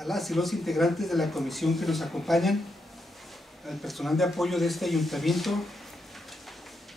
a las y los integrantes de la comisión que nos acompañan, al personal de apoyo de este ayuntamiento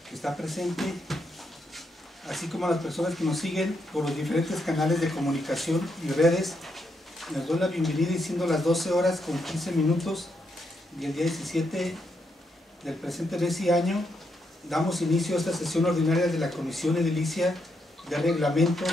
que está presente, así como a las personas que nos siguen por los diferentes canales de comunicación y redes. Les doy la bienvenida y siendo las 12 horas con 15 minutos y el día 17 del presente mes y año, damos inicio a esta sesión ordinaria de la Comisión Edilicia de Reglamentos,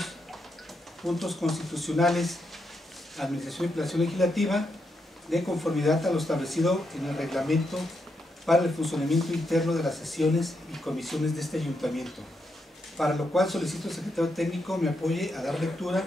Puntos Constitucionales, Administración y Planeación Legislativa, de conformidad a lo establecido en el reglamento para el funcionamiento interno de las sesiones y comisiones de este ayuntamiento, para lo cual solicito al secretario técnico me apoye a dar lectura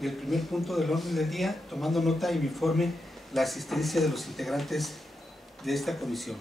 del primer punto del orden del día, tomando nota y me informe la asistencia de los integrantes de esta comisión.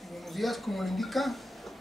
Sí, buenos días, como lo indica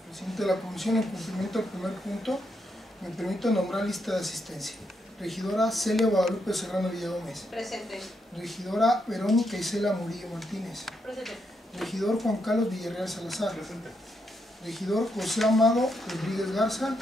presidente de la comisión, en cumplimiento del primer punto, me permito nombrar lista de asistencia. Regidora Celia Guadalupe Serrano Villagómez. Presente. Regidora Verónica Isela Murillo Martínez. Presente. Regidor Juan Carlos Villarreal Salazar. Regidor José Amado Rodríguez Garza.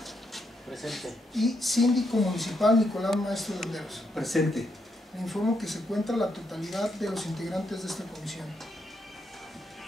Presente. Y síndico municipal Nicolás Maestro Landeros. Presente. Le informo que se encuentra la totalidad de los integrantes de esta comisión.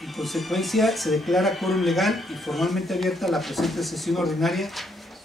En consecuencia, se declara quórum legal y formalmente abierta la presente sesión ordinaria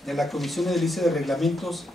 de la Comisión Edilicia de Reglamentos,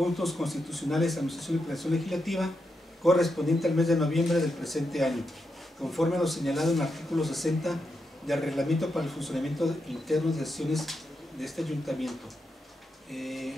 Puntos Constitucionales, Administración y Planeación Legislativa, correspondiente al mes de noviembre del presente año, conforme a lo señalado en el artículo 60 del Reglamento para el Funcionamiento Interno de Sesiones de este Ayuntamiento. Eh,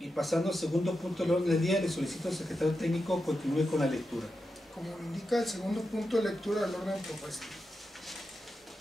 y pasando al segundo punto del orden del día, le solicito al secretario técnico continúe con la lectura. como indica el segundo punto de lectura del orden propuesto.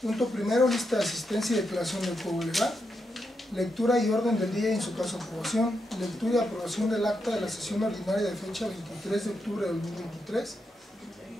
Punto primero, lista de asistencia y declaración del juego legal. Lectura y orden del día en su caso aprobación. Lectura y aprobación del acta de la sesión ordinaria de fecha 23 de octubre del 2023.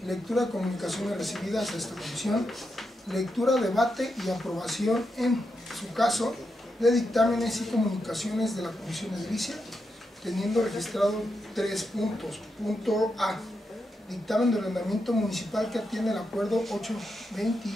Lectura de comunicaciones recibidas a esta comisión. Lectura, debate y aprobación en su caso de dictámenes y comunicaciones de la Comisión Edilicia, teniendo registrado tres puntos. Punto A dictamen de ordenamiento municipal que atiende el acuerdo 820,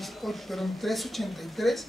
perdón, 383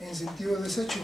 en sentido de desecho.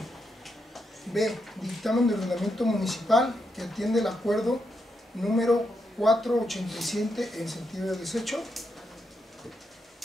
B. Dictamen de ordenamiento municipal que atiende el acuerdo número 487 en sentido de desecho.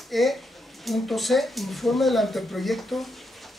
E. Punto C. Informe del anteproyecto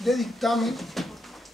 de dictamen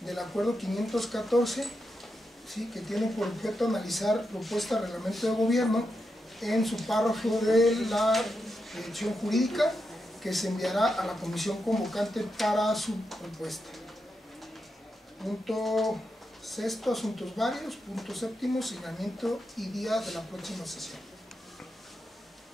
del acuerdo 514, ¿sí? que tiene por objeto analizar propuesta de reglamento de gobierno en su párrafo de la dirección jurídica que se enviará a la comisión convocante para su propuesta. Punto sexto, asuntos varios. Punto séptimo, señalamiento y día de la próxima sesión.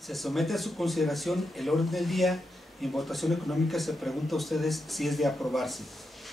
Se somete a su consideración el orden del día en votación económica se pregunta a ustedes si es de aprobarse.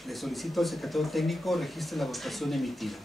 Le solicito al secretario técnico registre la votación emitida.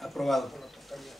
Aprobado. Por la totalidad.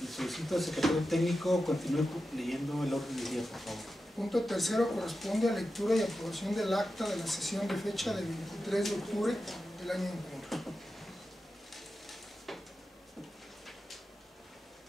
Le solicito al secretario técnico continúe leyendo el orden del día, por favor. Punto tercero corresponde a lectura y aprobación del acta de la sesión de fecha del 23 de octubre del año en curso.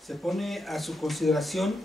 Se pone a su consideración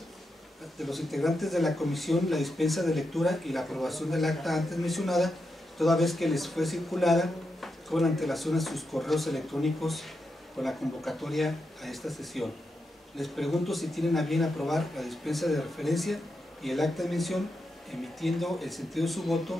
de los integrantes de la comisión la dispensa de lectura y la aprobación del acta antes mencionada, toda vez que les fue circulada con antelación a sus correos electrónicos con la convocatoria a esta sesión. Les pregunto si tienen a bien aprobar la dispensa de referencia y el acta de mención, emitiendo el sentido de su voto,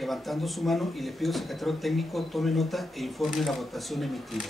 levantando su mano y le pido al secretario técnico tome nota e informe la votación emitida.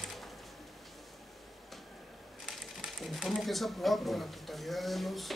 Informo que es aprobado por la totalidad de los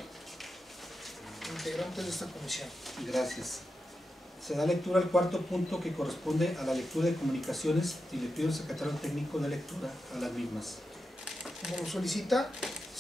integrantes de esta comisión. Gracias. Se da lectura al cuarto punto que corresponde a la lectura de comunicaciones y le pido al secretario técnico de lectura a las mismas. Como lo solicita,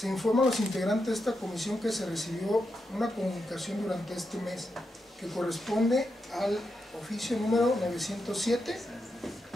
se informa a los integrantes de esta comisión que se recibió una comunicación durante este mes que corresponde al oficio número 907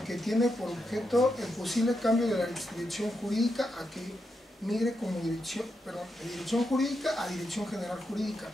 que tiene por objeto el posible cambio de la dirección jurídica a que migre como dirección, perdón, de dirección jurídica a dirección general jurídica,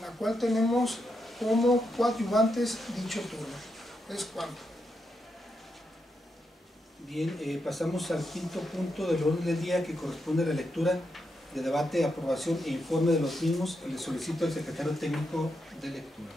la cual tenemos como coadyuvantes dicho turno. Es cuanto. Bien, eh, pasamos al quinto punto del orden del día que corresponde a la lectura de debate, aprobación e informe de los mismos. Le solicito al secretario técnico de lectura.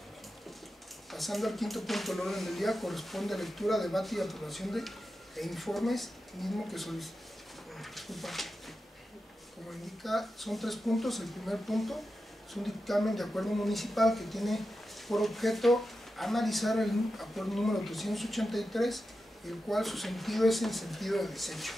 Pasando al quinto punto del orden del día, corresponde a lectura, debate y aprobación de e informes, mismo que solicitó. Disculpa. Como indica, son tres puntos. El primer punto es un dictamen de acuerdo municipal que tiene por objeto analizar el acuerdo número 383, el cual su sentido es en sentido de desecho.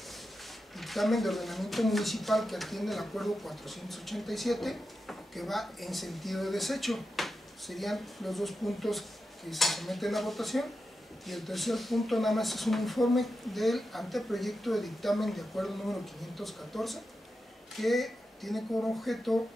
Dictamen de ordenamiento municipal que atiende el acuerdo 487, que va en sentido de desecho. Serían los dos puntos que se someten a votación. Y el tercer punto nada más es un informe del anteproyecto de dictamen de acuerdo número 514, que tiene como objeto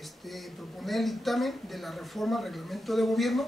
este, proponer el dictamen de la reforma al reglamento de gobierno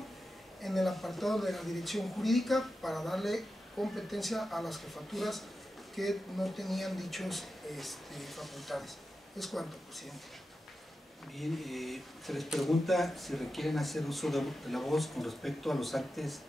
en el apartado de la dirección jurídica para darle competencia a las jefaturas que no tenían dichos este, facultades. Es cuanto, presidente. Bien, eh, se les pregunta si requieren hacer uso de, de la voz con respecto a los antes,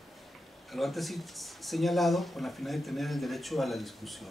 a lo antes señalado con la finalidad de tener el derecho a la discusión.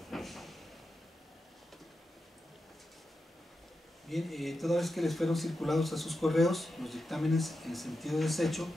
Bien, eh, toda vez que les fueron circulados a sus correos los dictámenes en sentido de desecho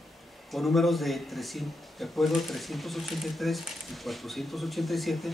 con números de, 300, de acuerdo 383 y 487,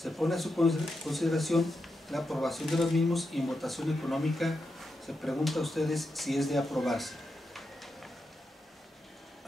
se pone a su consider- consideración la aprobación de los mismos y en votación económica se pregunta a ustedes si es de aprobarse.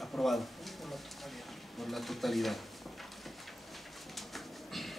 Aprobado Por la totalidad.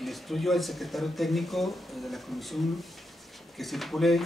El estudio al secretario técnico eh, de la comisión que circule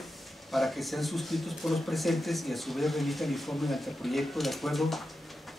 para que sean suscritos por los presentes y a su vez remita el informe de anteproyecto de acuerdo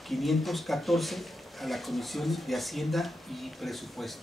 514 a la Comisión de Hacienda y Presupuesto.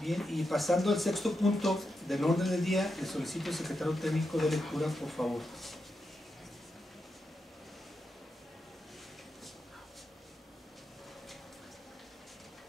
Bien, y pasando al sexto punto del orden del día, le solicito al secretario técnico de lectura, por favor.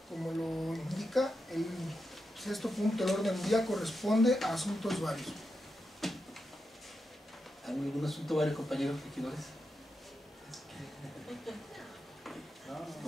Como lo indica, el sexto punto del orden del día corresponde a asuntos varios. ¿Algún asunto varios compañeros regidores?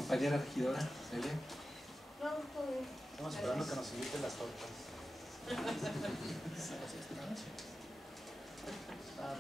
Compañera regidora, Celia. Estamos esperando que nos inviten las tortas. Ah,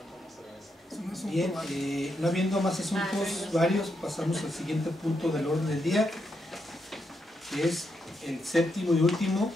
Bien, eh, no habiendo más asuntos varios, pasamos al siguiente punto del orden del día, que es el séptimo y último,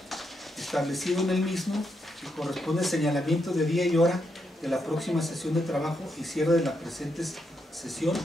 establecido en el mismo, que corresponde al señalamiento de día y hora de la próxima sesión de trabajo y cierre de la presente sesión.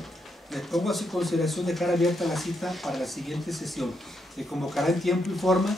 Le pongo a su consideración dejar abierta la cita para la siguiente sesión. Se convocará en tiempo y forma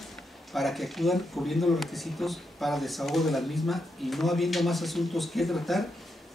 para que acudan cubriendo los requisitos para el desahogo de la misma y no habiendo más asuntos que tratar,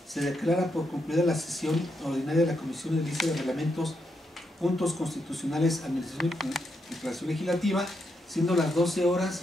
se declara por concluida la sesión ordinaria de la Comisión de Lista de Reglamentos, Puntos Constitucionales, Administración y Declaración Legislativa, siendo las 12 horas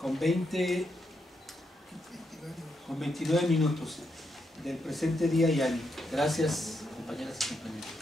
con 20, con 29 minutos del presente día y año. Gracias, compañeras y compañeros.